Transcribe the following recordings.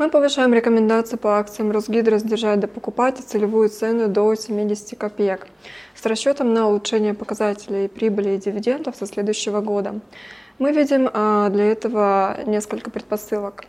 Мы повышаем рекомендации по акциям Росгидро сдержать до покупателя целевую цену до 70 копеек с расчетом на улучшение показателей прибыли и дивидендов со следующего года. Мы видим а, для этого несколько предпосылок.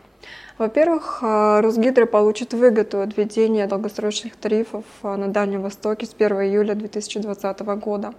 Во-первых, а, Росгидро получит выгоду от введения долгосрочных тарифов а, на Дальнем Востоке с 1 июля 2020 года.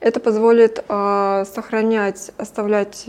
Это позволит сохранять, оставлять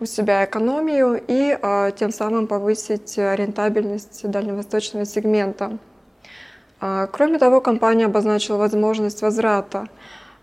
у себя экономию и а, тем самым повысить рентабельность дальневосточного сегмента. А, кроме того, компания обозначила возможность возврата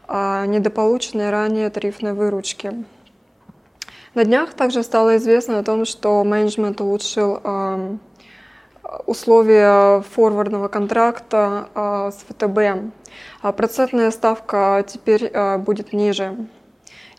а, недополученной ранее тарифной выручки. На днях также стало известно о том, что менеджмент улучшил условия форвардного контракта с ВТБ. Процентная ставка теперь будет ниже.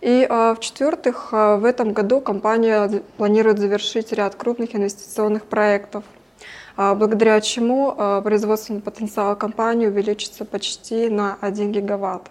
И а, в-четвертых, а, в этом году компания планирует завершить ряд крупных инвестиционных проектов, а, благодаря чему производственный потенциал компании увеличится почти на 1 гигаватт.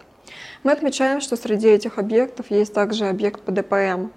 Мы отмечаем, что среди этих объектов есть также объект по ДПМ.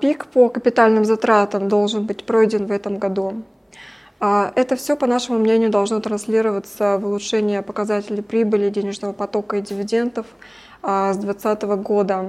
Пик по капитальным затратам должен быть пройден в этом году. Это все, по нашему мнению, должно транслироваться в улучшение показателей прибыли, денежного потока и дивидендов а, с 2020 года.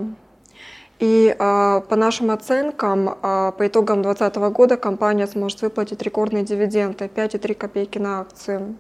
И а, по нашим оценкам, а, по итогам 2020 года компания сможет выплатить рекордные дивиденды 5,3 копейки на акцию.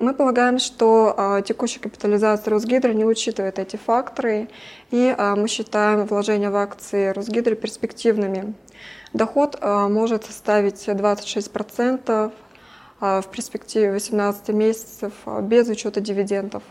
Мы полагаем, что текущая капитализация Росгидро не учитывает эти факторы, и мы считаем вложения в акции Росгидро перспективными. Доход может составить 26% в перспективе 18 месяцев без учета дивидендов.